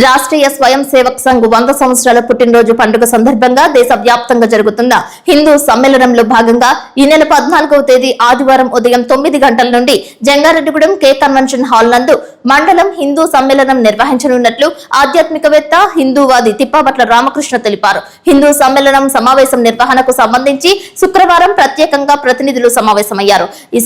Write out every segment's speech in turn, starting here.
రాష్ట్రీయ స్వయం సేవక్ సంఘ్ వంద సంవత్సరాల పుట్టినరోజు పండుగ సందర్భంగా దేశ వ్యాప్తంగా జరుగుతున్న హిందూ సమ్మేళనంలో భాగంగా ఈ నెల పద్నాలుగవ తేదీ ఆదివారం ఉదయం తొమ్మిది గంటల నుండి జంగారెడ్డిగూడెం కే కన్వెన్షన్ హాల్ నందు మండలం హిందూ సమ్మేళనం నిర్వహించనున్నట్లు ఆధ్యాత్మికవేత్త హిందూవాది తిప్పాబట్ల రామకృష్ణ తెలిపారు. హిందూ సమ్మేళనం సమావేశం నిర్వహణకు సంబంధించి శుక్రవారం ప్రత్యేకంగా ప్రతినిధులు సమావేశమయ్యారు. ఈ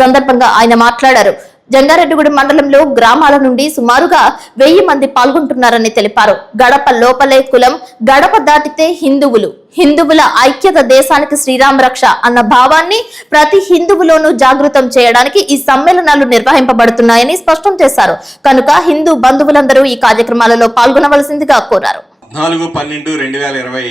సందర్భంగా ఆయన మాట్లాడారు. జంగారెడ్డిగూడెం మండలంలో గ్రామాల నుండి సుమారుగా వెయ్యి మంది పాల్గొంటున్నారని తెలిపారు. గడప లోపలే కులం గడప దాటితే హిందువులు. హిందువుల ఐక్యత దేశానికి శ్రీరామ రక్ష అన్న భావాన్ని ప్రతి హిందువులోనూ జాగృతం చేయడానికి ఈ సమ్మేళనాలు నిర్వహింపబడుతున్నాయని స్పష్టం చేశారు. కనుక హిందూ బంధువులందరూ ఈ కార్యక్రమాలలో పాల్గొనవలసిందిగా కోరారు. నాలుగు పన్నెండు రెండు వేల ఇరవై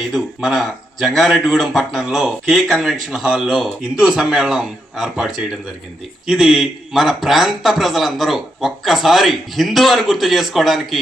ఐదు మన జంగారెడ్డిగూడెం పట్టణంలో కే కన్వెన్షన్ హాల్లో హిందూ సమ్మేళనం ఏర్పాటు చేయడం జరిగింది. ఇది మన ప్రాంత ప్రజలందరూ ఒక్కసారి హిందూ అని గుర్తు చేసుకోవడానికి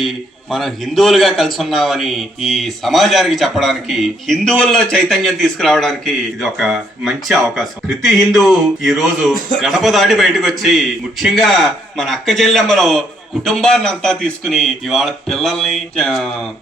మనం హిందువులుగా కలిసి ఉన్నామని ఈ సమాజానికి చెప్పడానికి హిందువుల్లో చైతన్యం తీసుకురావడానికి ఇది ఒక మంచి అవకాశం. ప్రతి హిందువు ఈ రోజు గడప దాటి బయటకు వచ్చి ముఖ్యంగా మన అక్క చెల్లెమ్మలో కుటుంబాన్ని అంతా తీసుకుని ఇవాళ పిల్లల్ని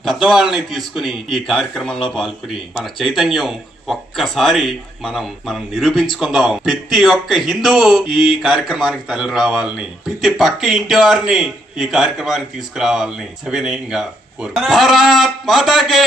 పెద్దవాళ్ళని తీసుకుని ఈ కార్యక్రమంలో పాల్గొని మన చైతన్యం ఒక్కసారి మనం మనం నిరూపించుకుందాం. ప్రతి ఒక్క హిందువు ఈ కార్యక్రమానికి తరలి రావాలని ప్రతి పక్క ఇంటి వారిని ఈ కార్యక్రమానికి తీసుకురావాలని సవినయంగా కోరు భారత్ మాతాకే!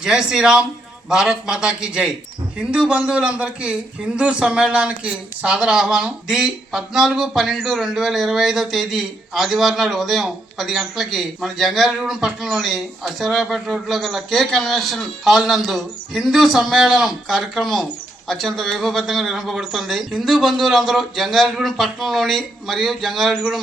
జై శ్రీరామ్. భారత్ మాతా కి జై. హిందూ బంధువులందరికీ హిందూ సమ్మేళనానికి సాదర ఆహ్వానం. ది పద్నాలుగు పన్నెండు రెండు వేల ఇరవై ఐదో తేదీ ఆదివారం నాడు ఉదయం పది గంటలకి మన జంగారెడ్డిగూడెం పట్టణంలోని అశ్వరాపేట రోడ్లో గల కే కన్వెన్షన్ హాల్ నందు హిందూ సమ్మేళనం కార్యక్రమం అత్యంత వైభవబద్ధంగా నిర్వహింపబడుతుంది. హిందూ బంధువులందరూ జంగారెడ్డిగూడెం పట్టణంలోని మరియు జంగారెడ్డిగూడెం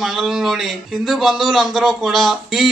మండలంలోని హిందూ బంధువులందరూ కూడా ఈ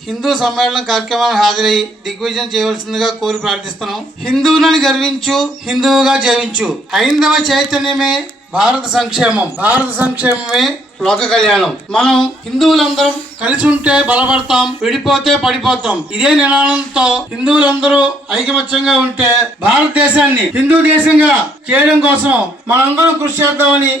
హిందూ సమ్మేళనం కార్యక్రమానికి హాజరై దిగ్విజయం చేయవలసిందిగా కోరి ప్రార్థిస్తున్నాం. హిందువులను గర్వించు హిందువుగా జీవించు. హైందవ చైతన్యమే భారత సంక్షేమం. భారత సంక్షేమమే లోక కళ్యాణం. మనం హిందువులందరం కలిసి ఉంటే బలపడతాం విడిపోతే పడిపోతాం. ఇదే నినాదంతో హిందువులందరూ ఐకమత్యంగా ఉంటే భారతదేశాన్ని హిందూ దేశంగా చేయడం కోసం మనందరం కృషి చేద్దామని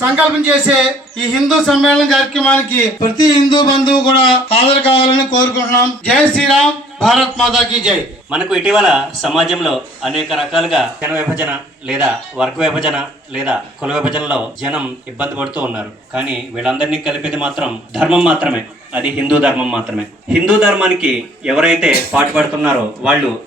సంకల్పం చేసే ఈ హిందూ సమ్మేళన కార్యక్రమానికి ప్రతి హిందూ బంధువు కూడా హాజరు కావాలని కోరుకుంటున్నాం. జై శ్రీరామ్. భారత్ మాతాకి జై. మనకు ఇటీవల సమాజంలో అనేక రకాలుగా జన విభజన లేదా వర్గ విభజన లేదా కుల విభజనలో జనం ఇబ్బంది పడుతూ ఉన్నారు. కానీ వీళ్ళందరినీ కలిపేది మాత్రం ధర్మం మాత్రమే. అది హిందూ ధర్మం మాత్రమే. హిందూ ధర్మానికి ఎవరైతే పాటుపడుతున్నారో వాళ్ళు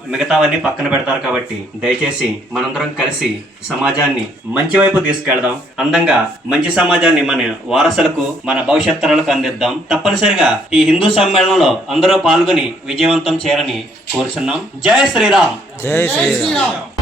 మిగతావన్నీ పక్కన పెడతారు కాబట్టి దయచేసి మనందరం కలిసి సమాజాన్ని మంచి వైపు తీసుకెళ్దాం. అందంగా మంచి సమాజాన్ని మన వారసులకు మన భవిష్యత్ తరాలకు అందిద్దాం. తప్పనిసరిగా ఈ హిందూ సమ్మేళనంలో అందరూ పాల్గొని విజయవంతం చేయాలని కోరుచున్నాం. జై శ్రీరామ్. జై శ్రీరామ్.